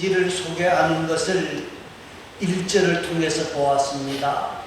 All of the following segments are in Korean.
이를 소개하는 것을 일절을 통해서 보았습니다.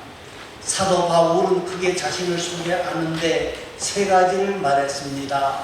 사도 바울은 크게 자신을 소개하는데 세 가지를 말했습니다.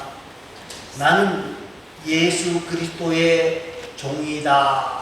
나는 예수 그리스도의 종이다.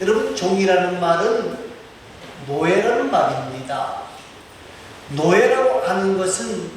여러분, 종이라는 말은 노예라는 말입니다. 노예라고 하는 것은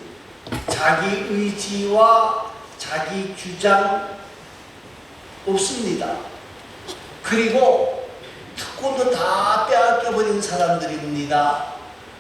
자기 의지와 자기 주장 없습니다. 그리고 특권도 다 빼앗겨버린 사람들입니다.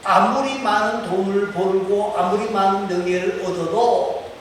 아무리 많은 돈을 벌고 아무리 많은 명예를 얻어도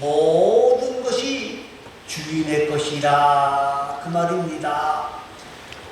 모든 것이 주인의 것이라 그 말입니다.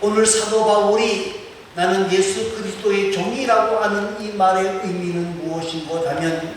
오늘 사도 바울이 나는 예수 그리스도의 종이라고 하는 이 말의 의미는 무엇인고 하면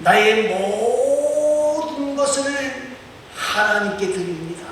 나의 모든 것을 하나님께 드립니다.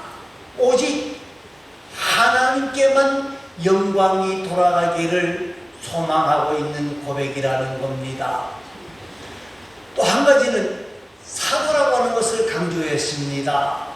오직 하나님께만 영광이 돌아가기를 소망하고 있는 고백이라는 겁니다. 또 한 가지는 사도라고 하는 것을 강조했습니다.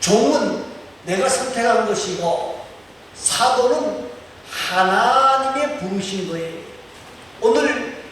종은 내가 선택한 것이고 사도는 하나님의 부르신 거예요. 오늘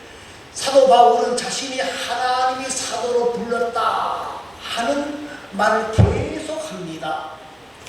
사도 바울은 자신이 하나님이 사도로 불렀다 하는 말을 계속 합니다.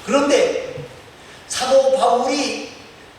그런데 사도 바울이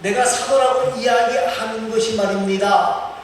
내가 사도라고 이야기하는 것이 말입니다.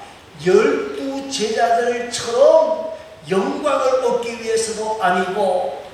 열두 제자들처럼 영광을 얻기 위해서도 아니고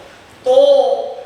또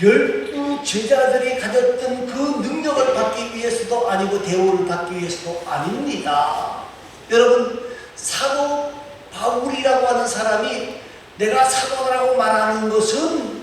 열두 제자들이 가졌던 그 능력을 받기 위해서도 아니고 대우를 받기 위해서도 아닙니다. 여러분 사도 바울이라고 하는 사람이 내가 사도라고 말하는 것은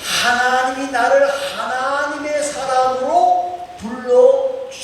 하나님이 나를 불러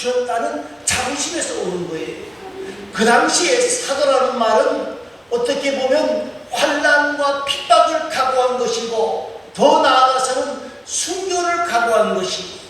주셨다는 자부심에서 오는 거예요. 그 당시에 사도라는 말은 어떻게 보면 환란과 핍박을 각오한 것이고 더 나아가서는 순교를 각오한 것이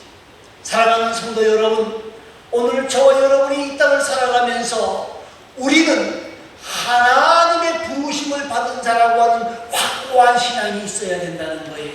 사랑하는 성도 여러분 오늘 저와 여러분이 이 땅을 살아가면서 우리는 하나님의 부르심을 받은 자라고 하는 확고한 신앙이 있어야 된다는 거예요.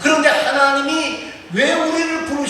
그런데 하나님이 왜 우리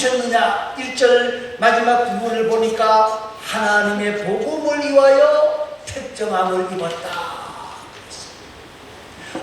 를 부르셨느냐? 1절 마지막 부분을 보니까 하나님의 복음을 위하여 택정함을 입었다.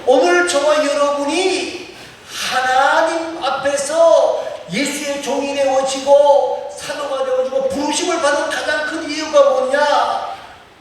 오늘 저와 여러분이 하나님 앞에서 예수의 종이 되어지고 사도가 되어지고 부르심을 받은 가장 큰 이유가 뭐냐?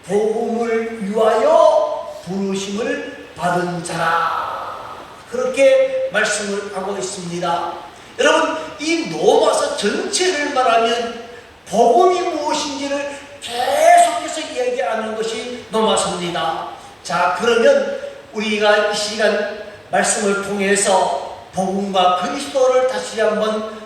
복음을 위하여 부르심을 받은 자라. 그렇게 말씀을 하고 있습니다. 여러분, 이 로마서 전체를 말하면 복음이 무엇인지를 계속해서 이야기하는 것이 로마서입니다. 자, 그러면 우리가 이 시간 말씀을 통해서 복음과 그리스도를 다시 한번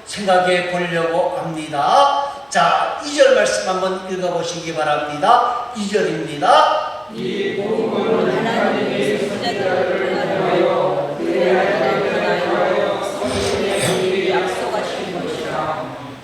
생각해 보려고 합니다. 자, 2절 말씀 한번 읽어보시기 바랍니다. 2절입니다. 이 복음은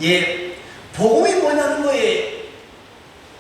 예, 복음이 뭐냐는 거예요.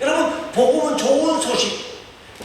여러분, 복음은 좋은 소식,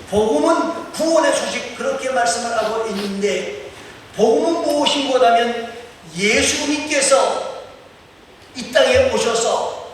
복음은 구원의 소식 그렇게 말씀을 하고 있는데 복음은 무엇인 거라면 예수님께서 이 땅에 오셔서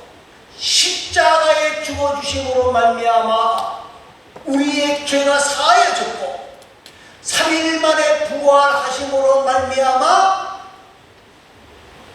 십자가에 죽어 주심으로 말미암아 우리의 죄가 사해졌고 3일 만에 부활하심으로 말미암아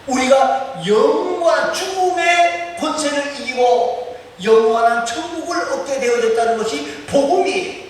우리가 영원한 죽음의 권세를 이기고 영원한 천국을 얻게 되어졌다는 것이 복음이에요.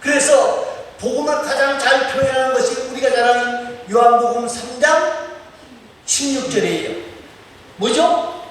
그래서 복음을 가장 잘 표현하는 것이 우리가 잘 아는 요한복음 3장 16절이에요. 뭐죠?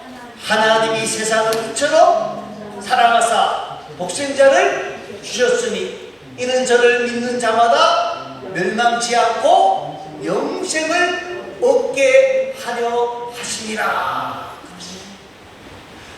하나님이 세상을 이처럼 사랑하사 복생자를 주셨으니 이는 저를 믿는 자마다 멸망치 않고 영생을 얻게 하려 하시니라.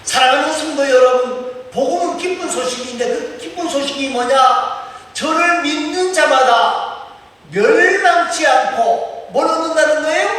사랑하는 성도 여러분, 복음은 기쁜 소식인데 그 기쁜 소식이 뭐냐? 저를 믿는 자마다 멸망치 않고 뭘 얻는다는 거예요?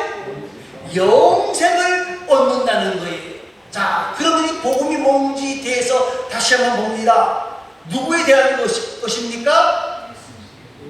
영생을 얻는다는 거예요. 자, 그러면 이 복음이 뭔지 대해서 다시 한번 봅니다. 누구에 대한 것이, 것입니까?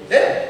네?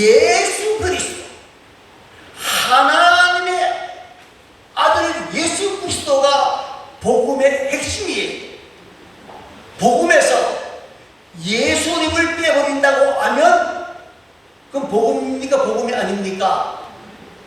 예수 그리스도 하나님의 아들 예수 그리스도가 복음의 핵심이에요. 복음에서 예수님을 빼버린다고 하면 그 복음입니까? 복음이 아닙니까?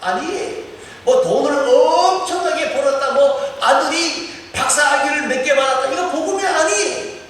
아니 뭐 돈을 엄청나게 벌었다 뭐 아들이 박사학위를 몇 개 받았다 이거 복음이 아니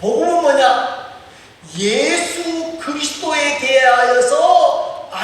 복음은 뭐냐 예수 그리스도에 대하여서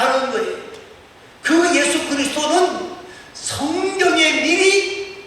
아는 거예요. 그 예수 그리스도는 성경에 미리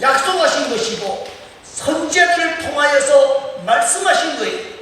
약속하신 것이고 선지자들을 통하여서 말씀하신 거예요.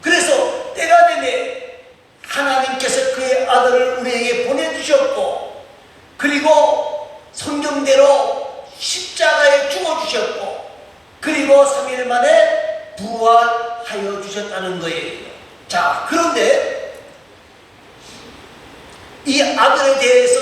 그래서 때가 되매 하나님께서 그의 아들을 우리에게 보내주셨고 그리고 성경대로 십자가에 죽어주셨고 그리고 3일 만에 부활하여 주셨다는 거예요. 자, 그런데 이 아들에 대해서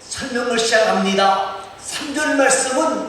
설명을 시작합니다. 3절 말씀은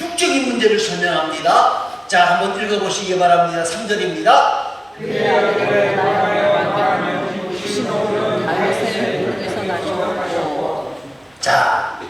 육적인 문제를 설명합니다. 자, 한번 읽어보시기 바랍니다. 3절입니다. 그의 아들을 하나님과 주시고 다윗의 물에서 나셨고 자,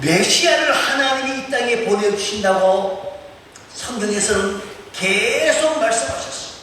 메시아를 하나님이 이 땅에 보내주신다고 성경에서는 계속 말씀하셨어요.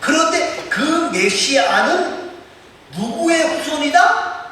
그런데 그 메시아는 누구의 후손이다?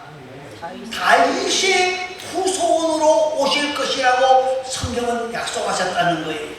다윗 다윗의 후손으로 오실 것이라고 성경은 약속하셨다는 거예요.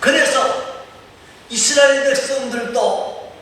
그래서 이스라엘 백성들도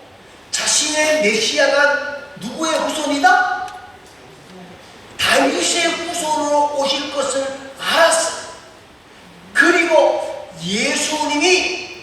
자신의 메시아가 누구의 후손이다? 다윗의 후손으로 오실 것을 알았어요. 그리고 예수님이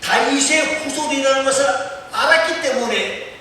다윗의 후손이라는 것을 알았기 때문에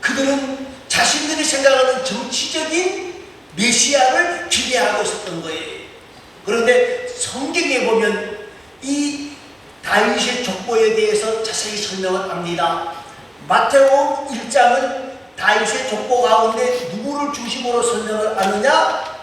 그들은 자신들이 생각하는 정치적인 메시아를 기대하고 있었던 거예요. 그런데 성경에 보면 이 다윗의 족보에 대해서 자세히 설명을 합니다. 마태복음 1장은 다윗의 족보 가운데 누구를 중심으로 설명을 하느냐?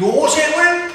요셉을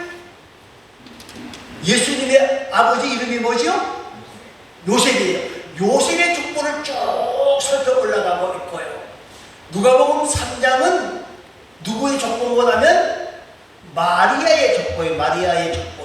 예수님의 아버지 이름이 뭐죠? 요셉이에요. 요셉의 족보를 쭉 살펴 올라가고 있고요. 누가복음 3장은 누구의 족보고 나면 마리아의 족보예요. 마리아의 족보예요.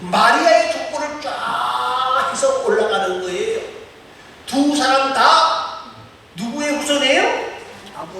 마리아의 족보를 쫙 해서 올라가는 거예요. 두 사람 다 누구의 후손이에요?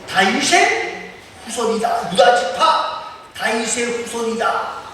다윗의 후손이다. 유다 지파 다윗의 후손이다.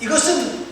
이것은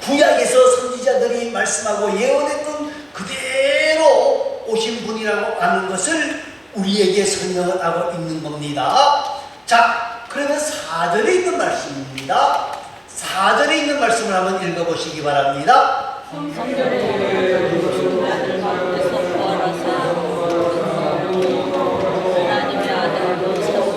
구약에서 선지자들이 말씀하고 예언했던 그대로 오신 분이라고 하는 것을 우리에게 설명을 하고 있는 겁니다. 자, 그러면 4절에 있는 말씀입니다. 4절에 있는 말씀을 한번 읽어보시기 바랍니다.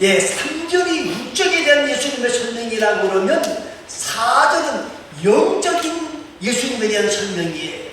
예, 3절이 육적에 대한 예수님의 설명이라고 그러면 4절은 영적인 예수님에 대한 설명이에요.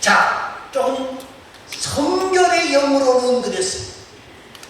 자, 좀 성결의 영으로는 그랬어요.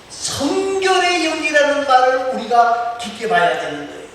성결의 영이라는 말을 우리가 깊게 봐야 되는 거예요.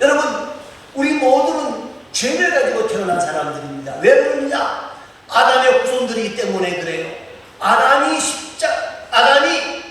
여러분, 우리 모두는 죄를 가지고 태어난 사람들입니다. 왜 그러느냐? 아담의 후손들이기 때문에 그래요. 아담이 십자, 아담이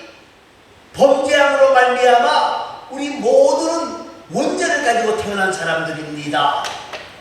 범죄함으로 말미암아 우리 모두는 원죄를 가지고 태어난 사람들입니다.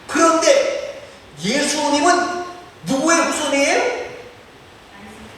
그런데 예수님은 누구의 후손이에요?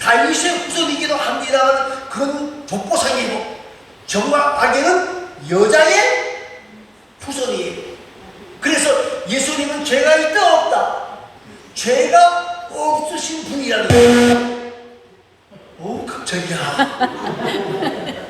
다윗의 후손이기도 합니다만 그건 족보상이고 정확하게는 여자의 후손이에요. 그래서 예수님은 죄가 있다 없다. 죄가 없으신 분이라는 거예요. 오 깜짝이야.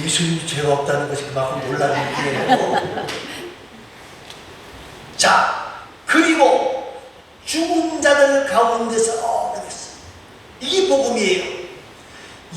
예수님이 죄가 없다는 것이 그만큼 놀라는 일이에요. 자, 그리고 죽은 자들 가운데서 그랬어. 이게 복음이에요.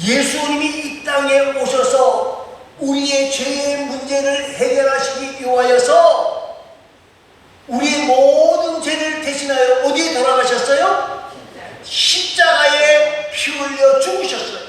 예수님이 이 땅에 오셔서 우리의 죄의 문제를 해결하시기 위하여서 우리의 모든 죄를 대신하여 어디에 돌아가셨어요? 십자가에 피 흘려 죽으셨어요.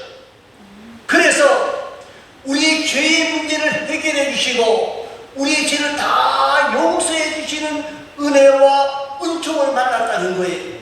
그래서 우리의 죄의 문제를 해결해 주시고 우리의 죄를 다 용서해 주시는 은혜와 은총을 만났다는 거예요.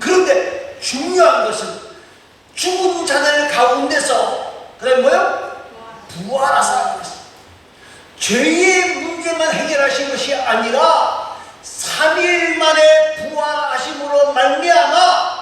그런데 중요한 것은 죽은 자들 가운데서 그다음 뭐요? 부활하사 죄의 문제만 해결하신 것이 아니라 3일 만에 부활하심으로 말미암아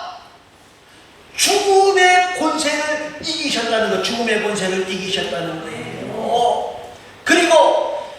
죽음의 권세를 이기셨다는 거, 죽음의 권세를 이기셨다는 거예요. 그리고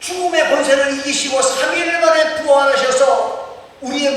죽음의 권세를 이기시고 3일 만에 부활하셔서 우리의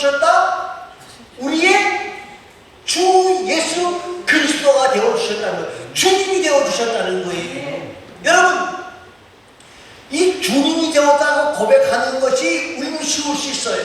뭐가 되어 주셨다? 우리의 주 예수 그리스도가 되어 주셨다는 거예요. 주님이 되어 주셨다는 거예요. 여러분, 이 주님이 되었다고 고백하는 것이 우리는 쉬울 수 있어요.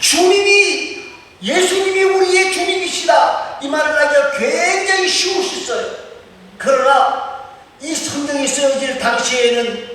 주님이 예수님이 우리의 주님이시다 이 말을 하기가 굉장히 쉬울 수 있어요. 그러나 이 성경이 쓰여질 당시에는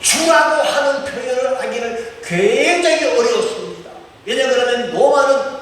주라고 하는 표현을 하기는 굉장히 어려웠습니다. 왜냐하면 로마는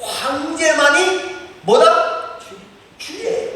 황제만이 뭐다? 주예요.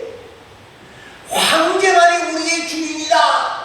황제만이 우리의 주인이다.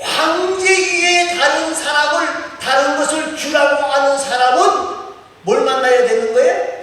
황제 위에 다른 사람을 다른 것을 주라고 하는 사람은 뭘 만나야 되는 거예요?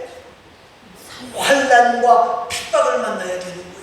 환란과 핍박을 만나야 되는 거예요.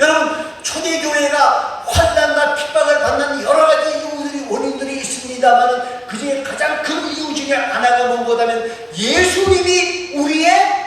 여러분 초대교회가 환란과 핍박을 받는 여러 가지 이유들이 원인들이 있습니다만 그 중에 가장 큰 이유 중에 하나가 뭔가하면 예수님이 우리의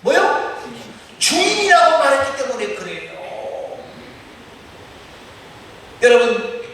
뭐요? 주인이라고 말했기 때문에 그래요. 여러분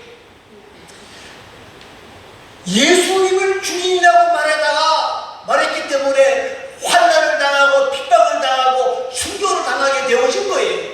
예수님을 주인이라고 말하다가 말했기 때문에 환난을 당하고 핍박을 당하고 순교를 당하게 되어진 거예요.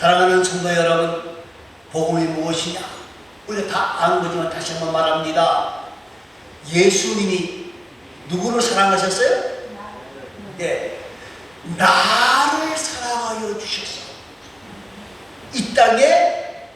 사랑하는 성도 여러분, 복음이 무엇이냐? 우리가 다 아는 거지만 다시 한번 말합니다. 예수님이 누구를 사랑하셨어요? 네. 나를 사랑하여 주셨어. 이 땅에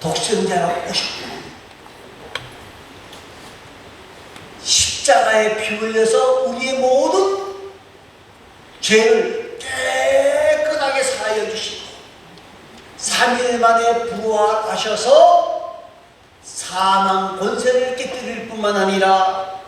독생자로 오셨고 십자가에 피 흘려서 우리의 모든 죄를 깨끗하게 사하여 주시고 3일 만에 부활하셔서 사망 권세를 깨뜨릴 뿐만 아니라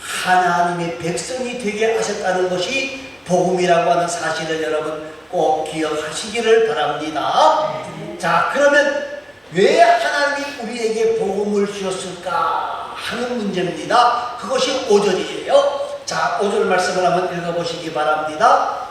하나님의 백성이 되게 하셨다는 것이 복음이라고 하는 사실을 여러분 꼭 기억하시기를 바랍니다. 자, 그러면 왜 하나님이 우리에게 복음을 주셨을까 하는 문제입니다. 그것이 5절이에요. 자, 5절 말씀을 한번 읽어보시기 바랍니다.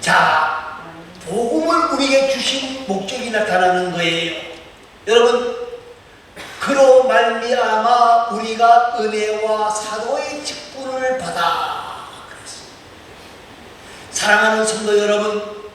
자, 복음을 우리에게 주신 목적이 나타나는 거예요. 여러분, 그로 은혜와 사도의 직분을 받아. 사랑하는 성도 여러분,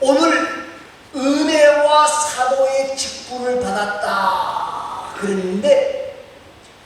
오늘 은혜와 사도의 직분을 받았다. 그랬는데,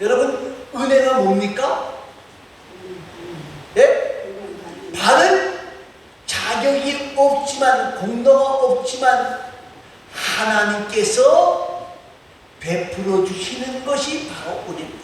여러분, 은혜가 뭡니까? 예? 받을 자격이 없지만 공로가 없지만 하나님께서 베풀어 주시는 것이 바로 은혜입니다.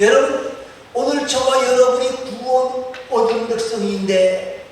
여러분 오늘 저와 여러분이 구원 얻은 백성인데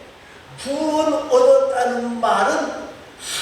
구원 얻었다는 말은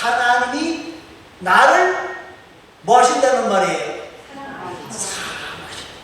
하나님이 나를 뭐 하신다는 말이에요? 사랑하신다.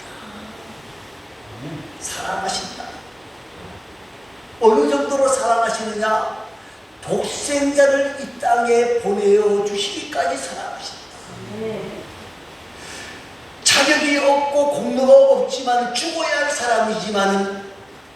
사랑하신다. 어느 정도로 사랑하시느냐? 독생자를 이 땅에 보내어 주시기까지 사랑하신다. 자격이 없고 공로가 없지만 죽어야 할 사람이지만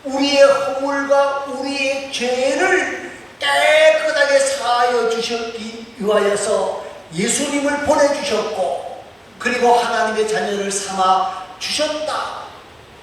우리의 허물과 우리의 죄를 깨끗하게 사하여 주셨기 위하여서 예수님을 보내주셨고 그리고 하나님의 자녀를 삼아 주셨다.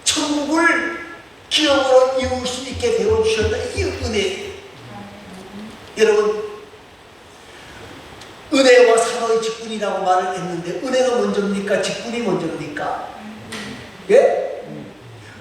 천국을 기업으로 이룰 수 있게 되어 주셨다. 이게 은혜예요. 여러분 은혜와 사도의 직분이라고 말을 했는데 은혜가 먼저입니까? 직분이 먼저입니까? 예?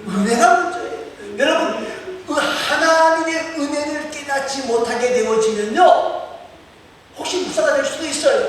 은혜가 먼저예요. 여러분 그 하나님의 은혜를 깨닫지 못하게 되어지면요 혹시 목사가 될 수도 있어요.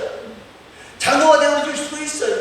장로가 되어질 수도 있어요.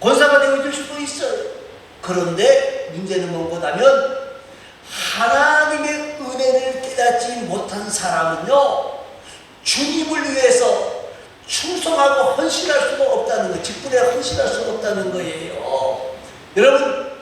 권사가 되어질 수도 있어요. 그런데 문제는 뭐냐면 하나님의 은혜를 깨닫지 못한 사람은요 주님을 위해서 충성하고 헌신할 수가 없다는 거, 직분에 헌신할 수가 없다는 거예요. 여러분,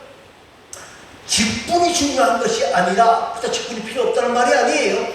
직분이 중요한 것이 아니라, 그렇다 직분이 필요 없다는 말이 아니에요.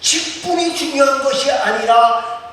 직분이 중요한 것이 아니라,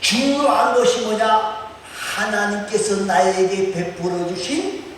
중요한 것이 뭐냐? 하나님께서 나에게 베풀어 주신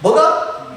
뭐가?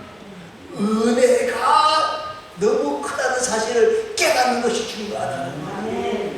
은혜가 너무 크다는 사실을 깨닫는 것이 중요하다는 거예요.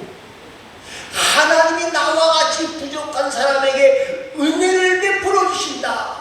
하나님이 나와 같이 부족한 사람에게 은혜를 베풀어 주신다.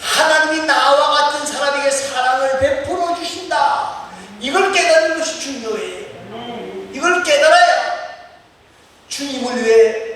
하나님이 나와 같은 사람에게 사랑을 베풀어 주신다. 이걸 깨닫는 것이 중요해요. 이걸 깨달아야 주님을 위해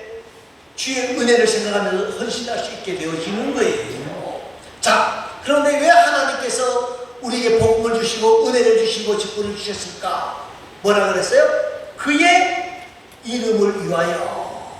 주의 은혜를 생각하면서 헌신할 수 있게 되어지는 거예요. 자, 그런데 왜 하나님께서 우리에게 복음을 주시고 은혜를 주시고 직분을 주셨을까? 뭐라 그랬어요? 그의 이름을 위하여.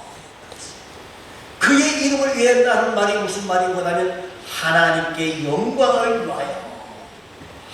그의 이름을 위한다는 말이 무슨 말이고나면 하나님께 영광을 위하여.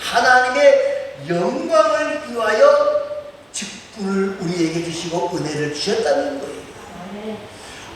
하나님의 영광을 위하여 직분을 우리에게 주시고 은혜를 주셨다는 거예요.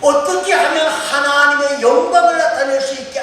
어떻게 하면 하나님의 영광을 나타낼 수 있게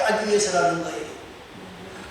위해서라는 거예요.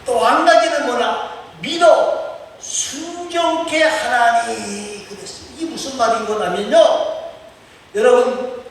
또 한 가지는 뭐냐? 믿어 순종케 하나니 그랬어요. 이게 무슨 말인 거냐면요. 여러분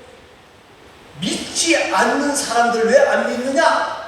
믿지 않는 사람들 왜 안 믿느냐?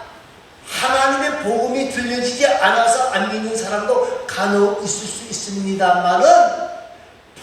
하나님의 복음이 들려지지 않아서 안 믿는 사람도 간혹 있을 수 있습니다만은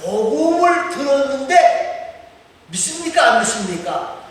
복음을 들었는데 믿습니까? 안 믿습니까?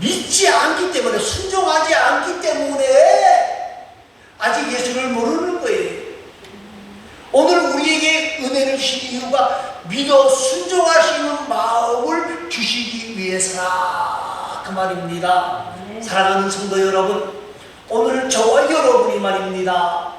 믿지 않기 때문에 순종하지 않기 때문에 아직 예수를 모르는 거예요. 오늘 우리에게 은혜를 주신 이유가 믿어 순종하시는 마음을 주시기 위해서라 그 말입니다. 사랑하는 성도 여러분, 오늘 저와 여러분이 말입니다.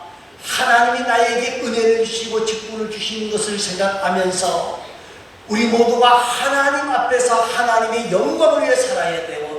하나님이 나에게 은혜를 주시고 직분을 주시는 것을 생각하면서 우리 모두가 하나님 앞에서 하나님의 영광을 위해 살아야 되고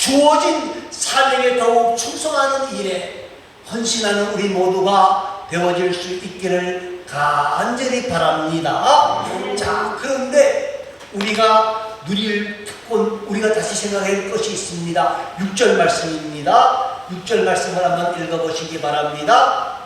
주어진 사명에 더욱 충성하는 일에 헌신하는 우리 모두가 되어질 수 있기를 간절히 바랍니다. 자, 그런데 우리가 누릴 특권, 우리가 다시 생각해야 할 것이 있습니다. 6절 말씀입니다. 6절 말씀을 한번 읽어보시기 바랍니다.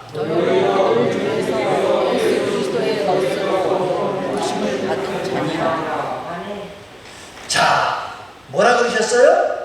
자, 뭐라 그러셨어요?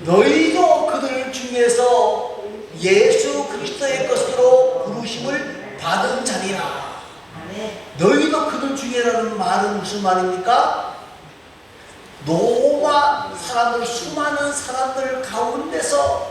너희도 그들 중에서 예수 그리스도의 것으로 부르심을 받은 자니라. 너희도 그들 중에라는 말은 무슨 말입니까? 노마 사람들, 수많은 사람들 가운데서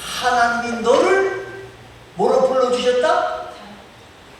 하나님이 너를 뭐로 불러주셨다?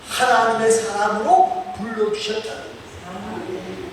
하나님의 사람으로 불러주셨다는 거예요.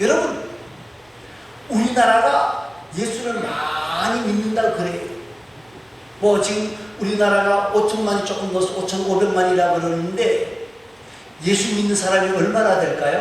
여러분, 우리나라가 예수를 많이 믿는다 그래요. 뭐 지금 우리나라가 5천만이 조금 넘어서 5,500만이라 그러는데 예수 믿는 사람이 얼마나 될까요?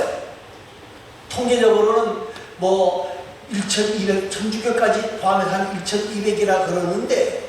통계적으로는 뭐 1,200, 1,600까지 포함해서 한 1,200이라 그러는데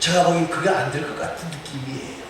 제가 보기엔 그게 안 될 것 같은 느낌이에요.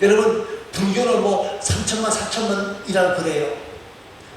여러분 불교는 뭐 3천만, 4천만이라 그래요.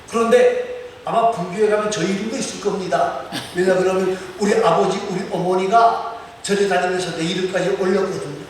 그런데 아마 불교에 가면 저 이름도 있을 겁니다. 왜냐 그러면 우리 아버지, 우리 어머니가 절에 다니면서 내 이름까지 올렸거든요.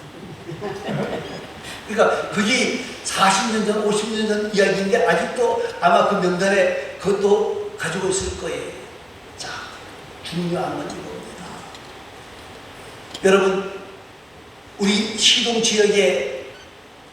그러니까 그게 40년 전, 50년 전 이야기인데 아직도 아마 그 명단에 그것도 가지고 있을 거예요. 자, 중요한 건 이겁니다. 여러분, 우리 시동 지역의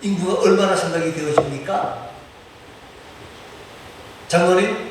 인구가 얼마나 생각이 되어집니까? 장로님,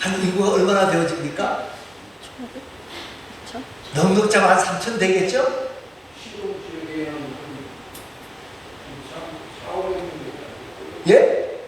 한 인구가 얼마나 되어집니까? 넉넉 잡아 한 3천 되겠죠? 예?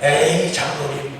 에이, 장로님.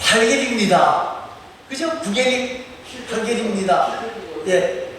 8개입니다. 그죠? 9개리 8개입니다. 예.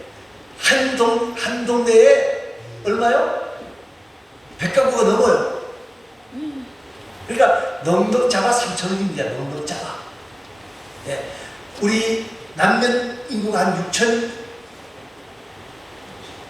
한 동, 한 동네에 얼마요? 100가구가 넘어요. 그러니까 넉넉 잡아 3천원입니다. 넉넉 잡아. 예. 우리 남면 인구가 한 6천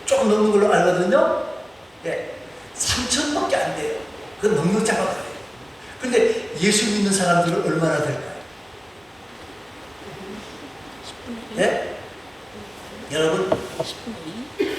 조금 넘는 걸로 알거든요. 예, 3천밖에 안 돼요. 그 능력자가 그래요. 근데 예수 믿는 사람들은 얼마나 될까요? 10분의 1. 예? 여러분 10분의 2.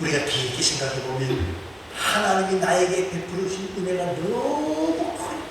우리가 깊게 생각해 보면 하나님이 나에게 베풀어 주신 은혜가 너무 커요.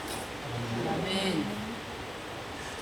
아멘.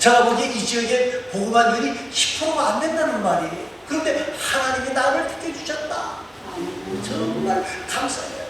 제가 보기에 이 지역에 복음화율이 10%가 안 된다는 말이에요. 그런데 하나님이 나를 택해 주셨다. 정말 감사해요.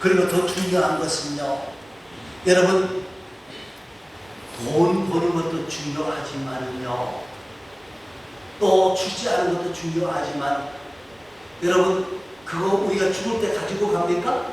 그리고 더 중요한 것은요. 여러분, 돈 버는 것도 중요하지만요. 또 주지 않은 것도 중요하지만 여러분, 그거 우리가 죽을 때 가지고 갑니까?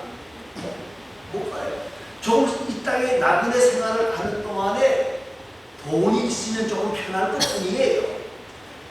못 가요. 조금 이 땅에 나그네 생활을 하는 동안에 돈이 있으면 조금 편할 것 뿐이에요.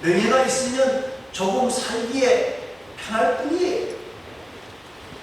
명예가 있으면 조금 살기에 편할 뿐이에요.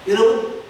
여러분,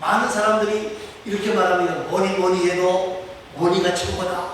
많은 사람들이 이렇게 말합니다. 뭐니 뭐니 해도 뭐니가 최고다.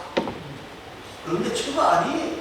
그런데 최고가 아니에요.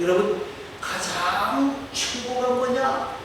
여러분, 가장 최고가 뭐냐?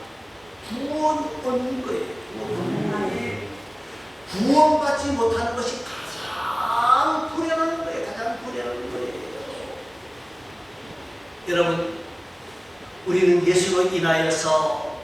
구원 얻는 거예요. 구원 얻는 거예요. 구원받지 못하는 것이 가장 불행한 거예요. 가장 불행한 거예요. 여러분, 우리는 예수로 인하여서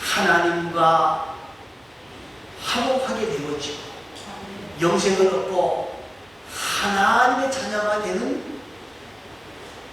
하나님과 화목하게 되었죠. 영생을 얻고 하나님의 자녀가 되는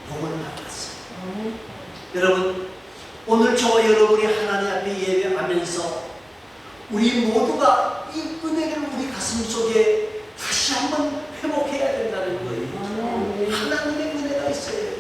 복을 받았어요. 여러분, 오늘 저와 여러분이 하나님 앞에 예배하면서 우리 모두가 이 은혜를 우리 가슴 속에 다시 한번 회복해야 된다는 거예요. 하나님의 은혜가 있어야 돼요.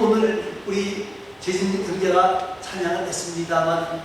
오늘 우리 재진님 형제가 찬양을 했습니다만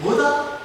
뭐다?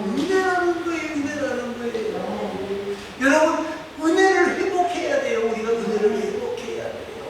은혜라는 거예요. 은혜라는 거예요. 여러분 은혜를 회복해야 돼요. 우리가 은혜를 회복해야 돼요.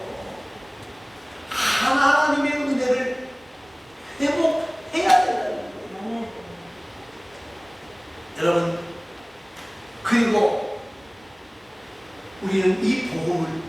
하나님의 은혜를 회복해야 된다는 거예요. 여러분 그리고 우리는 이 복음을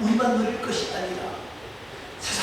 우리만 누릴 것이 아니라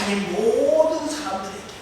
세상의 모든 사람들에게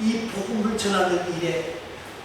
이 복음을 전하는 일에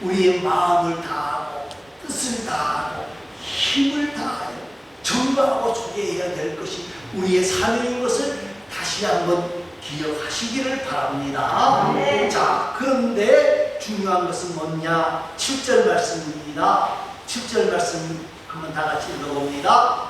우리의 마음을 다하고 뜻을 다하고 힘을 다하여 전가하고 소개해야 될 것이 우리의 사명인 것을 다시 한번 기억하시기를 바랍니다. 자, 그런데 중요한 것은 뭐냐? 7절 말씀입니다. 7절 말씀 한번 다 같이 읽어봅니다.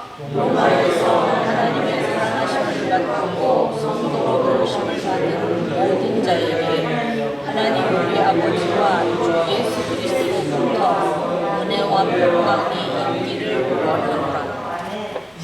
받은 모든 자에게 하나님 우리 아버지와 주 예수 그리스도로부터 은혜와 평강이 있기를 원하노라.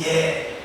예.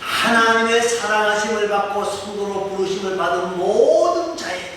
하나님의 사랑하심을 받고 성도로 부르심을 받은 모든 자에게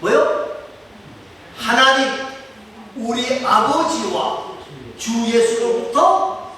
뭐요? 하나님 우리 아버지와 주 예수로부터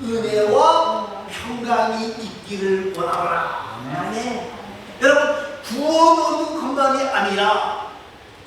은혜와 평강이 있기를 원하노라. 여러분 구원 얻는 것만이 아니라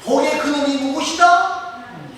복의 근원이 무엇이다?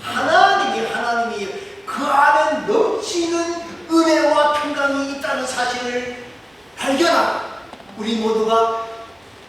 하나님이 하나님이 그 안에 넘치는 은혜와 평강이 있다는 사실을 발견하고 우리 모두가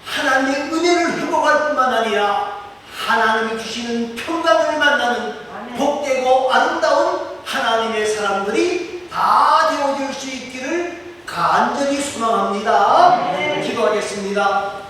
하나님의 은혜를 회복할 뿐만 아니라 하나님이 주시는 평강을 만나는 복되고 아름다운 하나님의 사람들이 다 되어질 수 있기를 간절히 소망합니다. 기도하겠습니다.